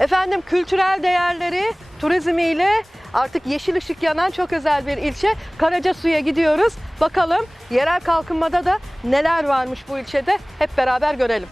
Efendim kültürel değerleri, turizmiyle artık yeşil ışık yanan çok özel bir ilçe. Karacasu'ya gidiyoruz. Bakalım yerel kalkınmada da neler varmış bu ilçede hep beraber görelim.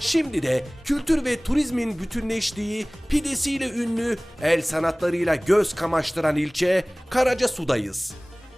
Şimdi de kültür ve turizmin bütünleştiği pidesiyle ünlü el sanatlarıyla göz kamaştıran ilçe Karacasu'dayız.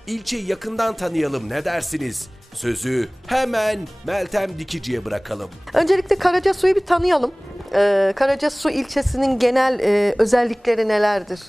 İlçeyi yakından tanıyalım ne dersiniz? Sözü hemen Meltem Dikici'ye bırakalım. Öncelikle Karacasu'yu bir tanıyalım. Ee, Karacasu ilçesinin genel e, özellikleri nelerdir?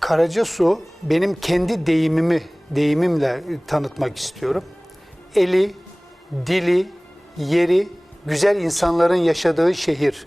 Karacasu benim kendi deyimimi deyimimle tanıtmak istiyorum. Eli, dili, yeri, güzel insanların yaşadığı şehir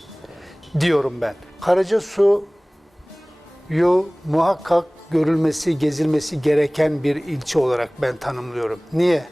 diyorum ben. Karacasu'yu muhakkak görülmesi, gezilmesi gereken bir ilçe olarak ben tanımlıyorum. Niye?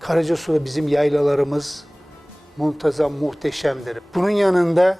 Karacasu'da bizim yaylalarımız muntazam, muhteşemdir. Bunun yanında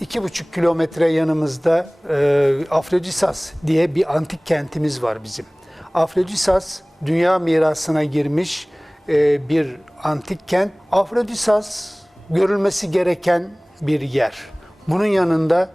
iki buçuk kilometre yanımızda e, Afrodisas diye bir antik kentimiz var bizim. Afrodisas dünya mirasına girmiş e, bir antik kent. Afrodisas görülmesi gereken bir yer. Bunun yanında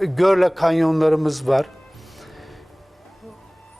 e, Görle kanyonlarımız var.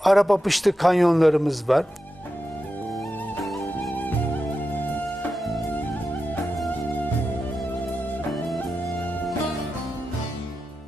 Araba Pıştı kanyonlarımız var.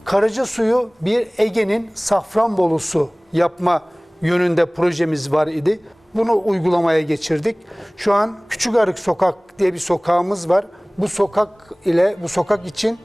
Karaca suyu bir Ege'nin Safranbolusu yapma yönünde projemiz var idi. Bunu uygulamaya geçirdik. Şu an Küçük Arık Sokak diye bir sokağımız var. Bu sokak ile bu sokak için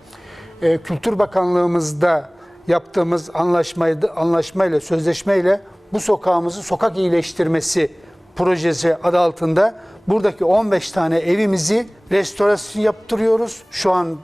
e, Kültür Bakanlığımızda yaptığımız anlaşmaydı, anlaşmayla, sözleşmeyle bu sokağımızı sokak iyileştirmesi projesi adı altında buradaki 15 tane evimizi restorasyon yaptırıyoruz. Şu an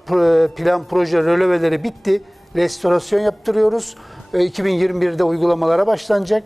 plan proje röleveleri bitti. Restorasyon yaptırıyoruz. E, 2021'de uygulamalara başlanacak.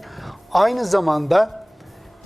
Aynı zamanda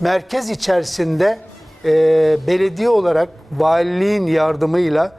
merkez içerisinde e, belediye olarak valiliğin yardımıyla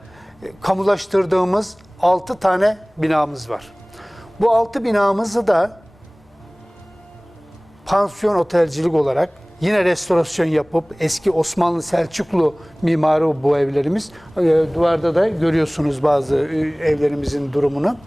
e, kamulaştırdığımız 6 tane binamız var. Bu 6 binamızı da pansiyon otelcilik olarak yine restorasyon yapıp eski Osmanlı Selçuklu mimarı bu evlerimiz. E, Duvarda da görüyorsunuz bazı e, evlerimizin durumunu.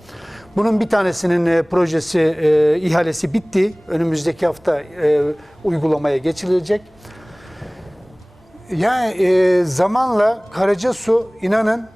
Bunun bir tanesinin e, projesi, e, ihalesi bitti. Önümüzdeki hafta e, uygulamaya geçilecek. Yani e, zamanla Karacasu inanın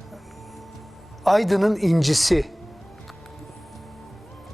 Aydın'ın incisi,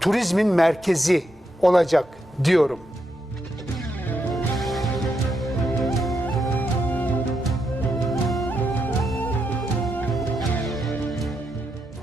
turizmin merkezi olacak diyorum.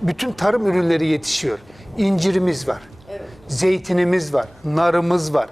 Bütün tarım ürünleri yetişiyor. İncirimiz var, zeytinimiz var, narımız var,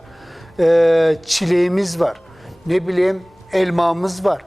eee, çileğimiz var, ne bileyim elmamız var,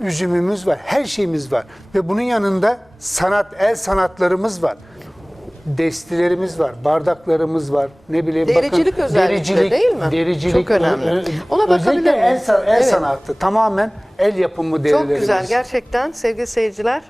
üzümümüz var, her şeyimiz var. Ve bunun yanında sanat, el sanatlarımız var. Destilerimiz var, bardaklarımız var, ne bileyim Dericilik özellikle değil mi? Dericilik, Çok önemli. ö- Ona bakabilir el, el Evet. sanatı, tamamen el yapımı Çok derilerimiz. güzel gerçekten sevgili seyirciler.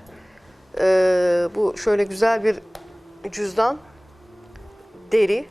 Ee, bu şöyle güzel bir cüzdan, deri.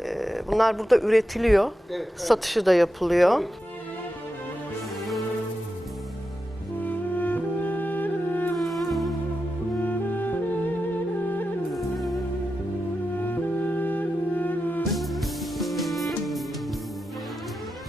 Ee, bunlar burada üretiliyor. Satışı da yapılıyor.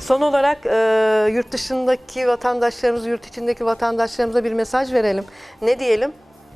Son olarak e, yurt dışındaki vatandaşlarımız, yurt içindeki vatandaşlarımıza bir mesaj verelim. Ne diyelim?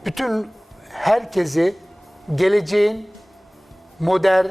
bütün herkesi geleceğin modern,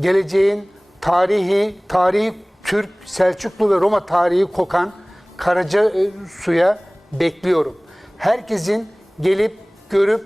geleceğin tarihi, tarihi Türk, Selçuklu ve Roma tarihi kokan Karaca e, suya bekliyorum. Herkesin gelip görüp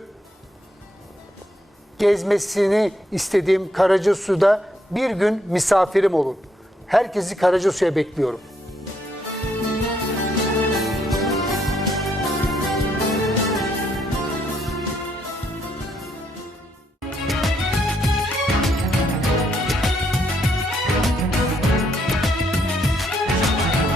gezmesini istediğim Karaca Su'da bir gün misafirim olun. Herkesi Karaca Su'ya bekliyorum.